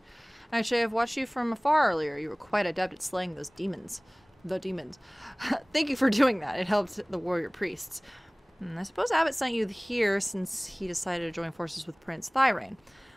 Actually, I've watched you from afar earlier. You were quite adept at slaying those demons. The demons. Thank you for doing that. It helped the warrior priests. Hmm, I suppose Abbott sent you here since he decided to join forces with Prince Thirain.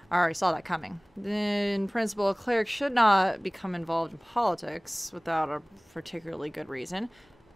I already saw that coming. In principle, a cleric should not become involved in politics without a particularly good reason.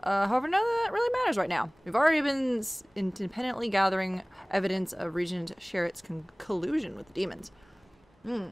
Uh, however, none of that really matters right now. We've already been independently gathering evidence of Regent Sherritt's collusion with the demons. Hmm.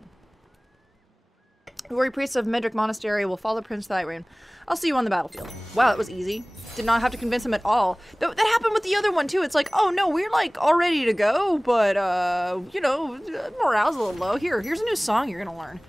The warrior priests of Medrick Monastery will follow Prince Thirain. I'll see you on the battlefield. Wow, that was easy. Did not have to convince him at all. Th that happened with the other one too. It's like, oh no, we're like all ready to go, but uh, you know, morale's a little low. Here, here's a new song you're gonna learn.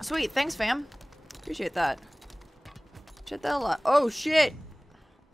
Sweet, thanks fam. Appreciate that. Up. Oh shit!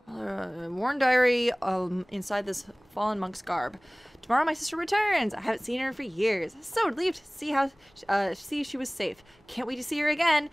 Uh, worn diary um, inside this fallen monk's garb. Tomorrow my sister returns. I haven't seen her for years. So relieved to see how uh, see she was safe. Can't wait to see her again.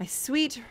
My sweet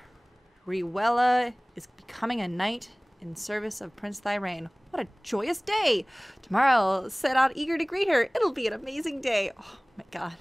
Riwella is becoming a knight in service of Prince Thirain. What a joyous day! Tomorrow I'll set out eager to greet her. It'll be an amazing day. Oh my god.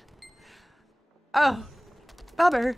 Oh, Bubber.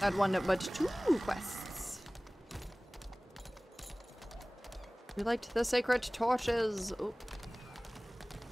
Not one but two quests. Relight the sacred torches. Oh.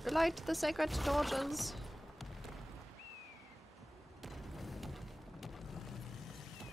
Relight the sacred torches.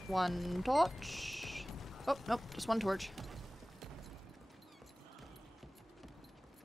One torch. Oh, nope, just one torch.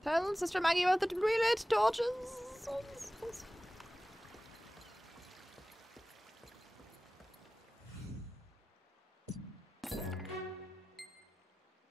Tell Sister Maggie about the relit torches.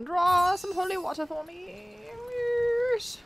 Draw some holy water for me. Yes.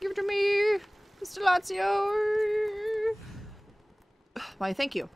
Give it to me, Mr. Lazio. Why, thank you.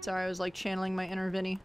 Sorry, I was like channeling my inner Vinny.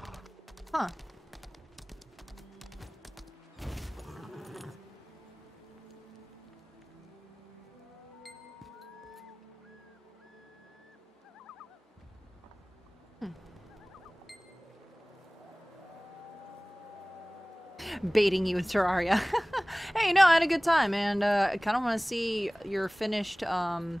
Baiting you with Terraria. hey, no, I had a good time, and uh, I kind of want to see your finished, um,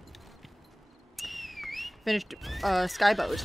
finished uh, skyboat.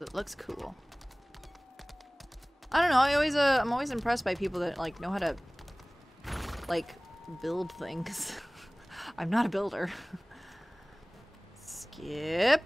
It looks cool. I don't know. I always, uh, I'm always impressed by people that like know how to, like, build things. I'm not a builder. Skip.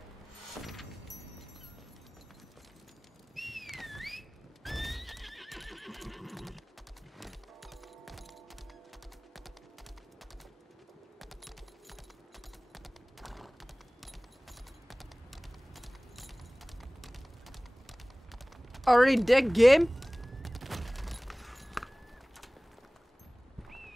Already dead game?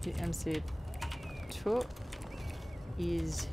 The MC2 is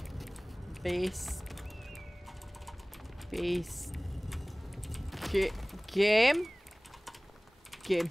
base base. Ga game game.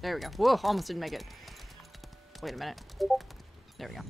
There we go. Whoa almost didn't make it. Wait a minute. There we go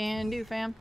can do fam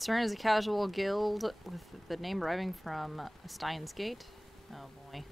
CERN is a casual guild with the name deriving from Steins Gate. Oh boy.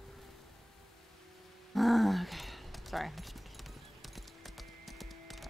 Ah, okay. Sorry.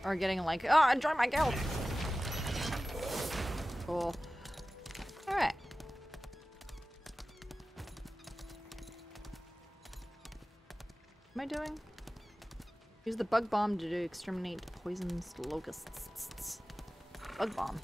Or getting like, oh, join my guild! Cool. Doing? Use the bug bomb to exterminate poisonous locusts. Bug bomb.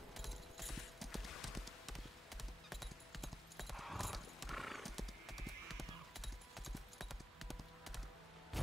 I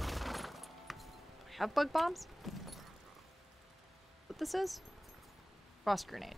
have bug bombs? What this is? Frost grenade.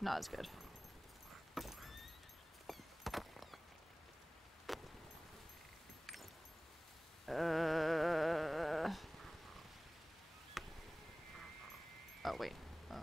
Not as good. Uh... Oh, wait. Uh...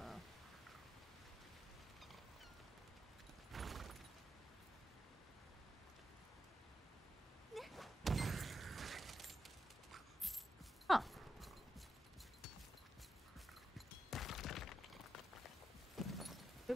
Huh.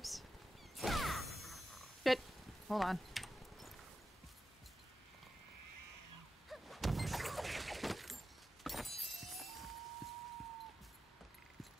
Oops. Shit. Hold on.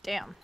Damn.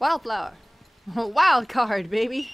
Wildflower. Wild card, baby.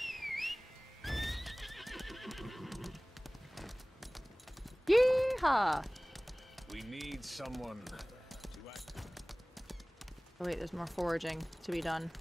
Yeehaw! We need someone. Oh wait, there's more foraging to be done.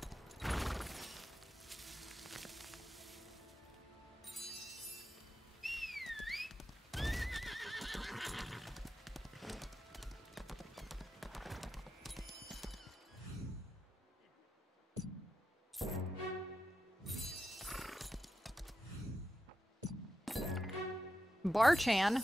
Barchan.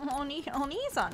Oni Onisan.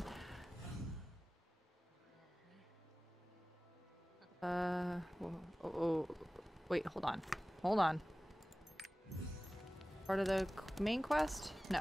Uh, oh, oh, wait, hold on. Hold on. Part of the main quest? No.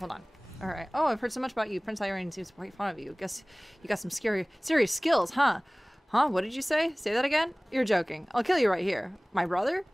Hold on. Alright. Oh, I've heard so much about you. Prince Thirain seems quite fond of you. Guess you got some scary, serious skills, huh? Huh? What did you say? Say that again? You're joking. I'll kill you right here. My brother?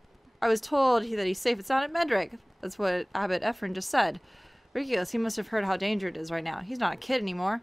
I was told he, that he's safe and sound at Medrick. That's what Abbot Ephraim just said. Ridiculous. He must have heard how dangerous it is right now. He's not a kid anymore.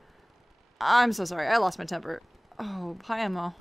I'm so sorry. I lost my temper. Oh, Paimon.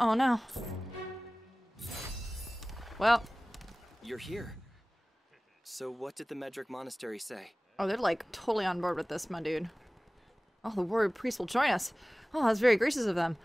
Oh, no. Well. You're here. So what did the Medrick Monastery say? Oh, they're like totally on board with this, my dude. Oh, the warrior priest will join us. Oh, that's very gracious of them.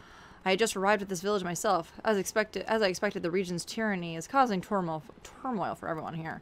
I had just arrived at this village myself. As expected, as I expected, the region's tyranny is causing turmoil, turmoil for everyone here.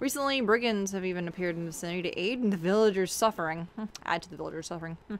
Recently, brigands have even appeared in the vicinity to aid in the villagers' suffering. Hmm, Add to the villagers' suffering. Hmm.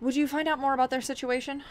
Would you find out more about their situation?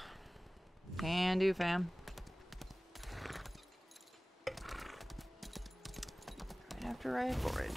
Can do, fam. Right after I forage.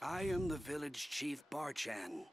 I am the village chief Barchan.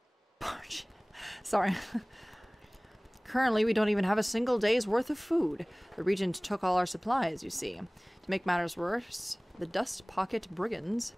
Sorry. Currently, we don't even have a single day's worth of food. The regent took all our supplies, you see. To make matters worse, the Dust Pocket Brigands...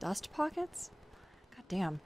Dust Pockets? God damn.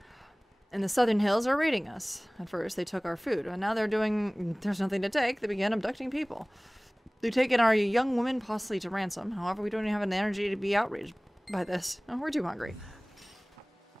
And the Southern Hills are raiding us. At first, they took our food, and now they're doing. There's nothing to take. They began abducting people. They've taken our young women possibly to ransom. However, we don't even have an energy to be outraged by this. Oh, we're too hungry.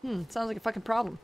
Hmm, sounds like a fucking problem.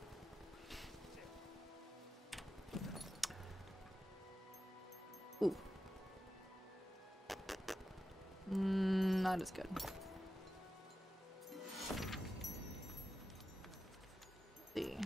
Mm, not as good. see.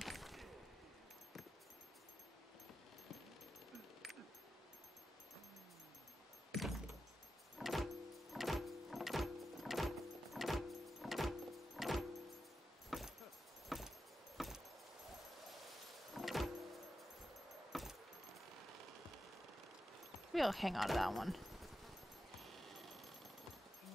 Maybe I'll hang on to that one.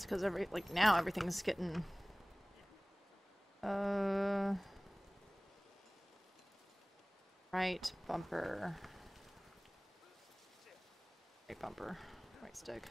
That's because every like now everything's getting uh right bumper right bumper right stick.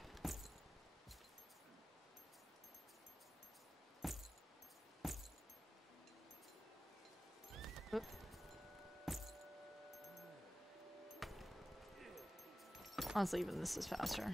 Honestly, even this is faster.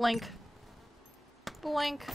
Blink. Blink.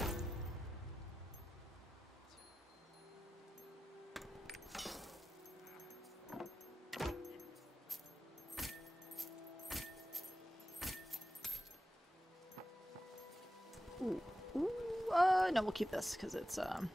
Ooh. Ooh, uh, no, we'll keep this because it's, um,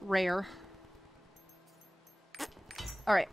rare. Alright.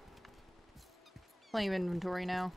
Plenty of inventory now.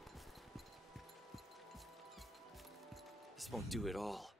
Do it all.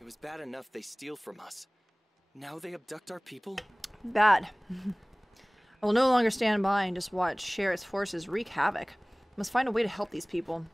It was bad enough they steal from us. Now they abduct our people? Bad. I will no longer stand by and just watch Sheriff's forces wreak havoc. I must find a way to help these people.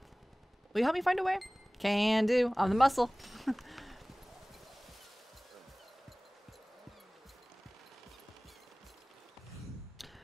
Will you help me find a way? Can do. I'm the muscle.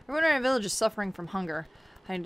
Everyone in our village is suffering from hunger.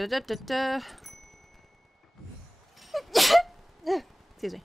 Excuse me.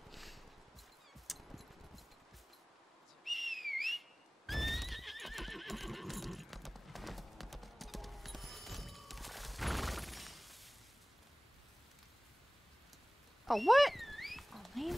Oh, what? Oh, lame.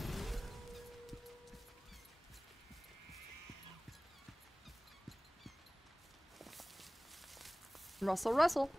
Russell, Russell.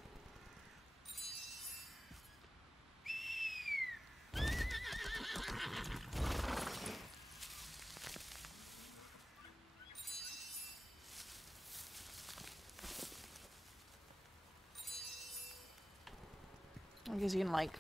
I guess you can like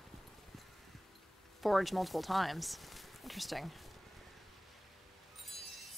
forage multiple times. Interesting.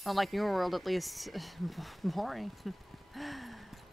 Unlike New World, at least boring.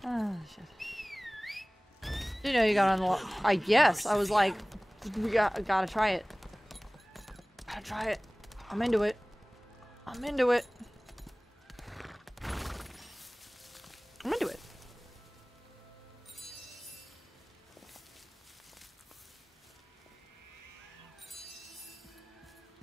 ah, shit. You know you got on the. I guess I was like, we got gotta try it. Gotta try it. I'm into it. I'm into it.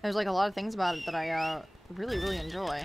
There's like a lot of things about it that I uh, really, really enjoy.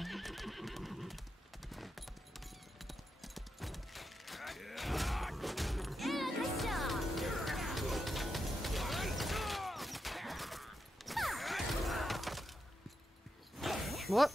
What?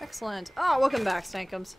Excellent. Oh, welcome back, Stankums.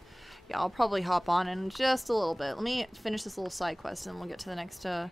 Yeah, I'll probably hop on in just a little bit. Let me finish this little side quest and we'll get to the next uh,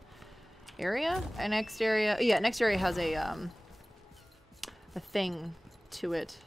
area. Our next area, yeah, next area has a um, a thing to it.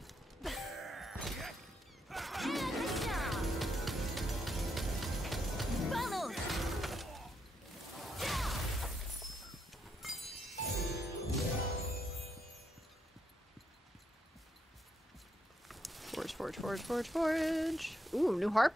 Forge, forge. Ooh, new harp.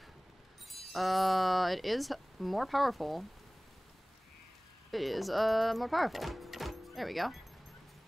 Uh, it is more powerful. It is, uh, more powerful. There we go.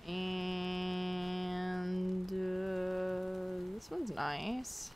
And, uh, this one's nice.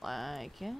Like it.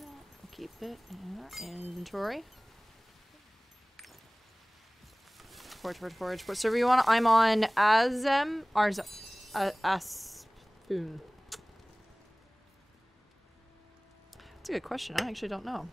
Keep it in our inventory. Forge, forge, forge. What server you want? I'm on Azem. Arz. Uh, Aspoon. That's a good question. I actually don't know.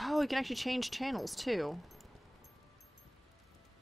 Oh, you can actually change channels too.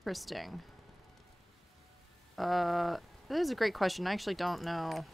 Interesting. Uh, that is a great question. I actually don't know.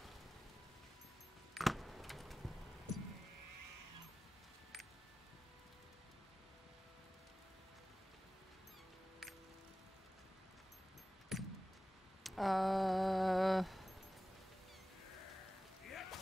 Uh,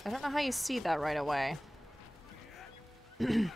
I don't know how you see that right away. a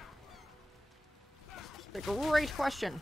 great question.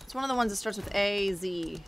It's one of the ones that starts with A, Z.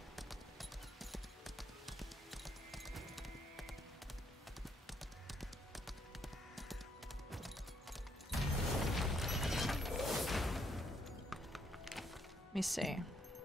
Let me see.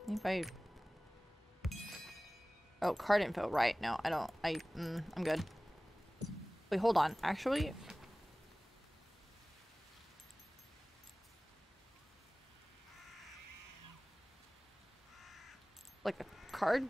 If I... Oh, card info. Right. No, I don't. I, mm, I'm good. Wait, hold on. Actually... Like a card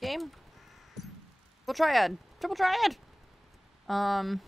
game? Triple triad. Triple triad! Um...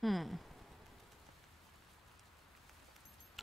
Hmm.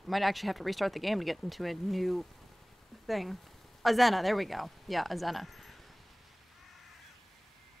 Might actually have to restart the game to get into a new thing. Azena, there we go. Yeah, Azena.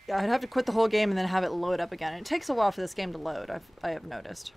Yeah, I'd have to quit the whole game and then have it load up again. It takes a while for this game to load, I've, I have noticed.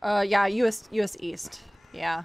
Uh, yeah, US, US East. Yeah.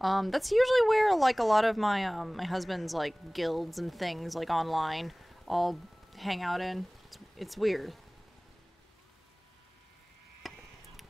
Um, that's usually where, like, a lot of my, um, my husband's, like, guilds and things, like, online all hang out in. It's, it's weird.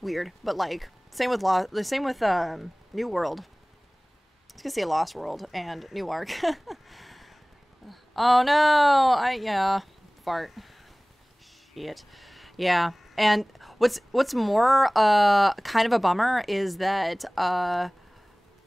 Weird. But, like, same with Lost, the same with, um, New World. I was gonna say Lost World and New Ark. oh no! I, yeah. Fart. Shit. Yeah. And what's, what's more, uh, kind of a bummer is that, uh,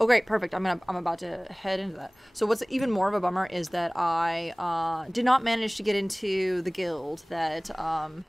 Oh great, perfect. I'm gonna I'm about to head into that. So what's even more of a bummer is that I uh, did not manage to get into the guild that um,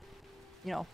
you know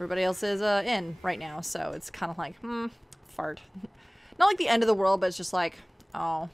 everybody else is uh, in right now. So it's kind of like hmm, fart. not like the end of the world, but it's just like oh,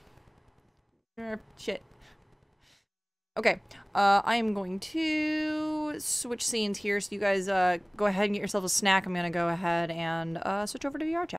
er, shit. Okay, uh, I am going to switch scenes here, so you guys uh, go ahead and get yourself a snack. I'm gonna go ahead and uh, switch over to VR chat.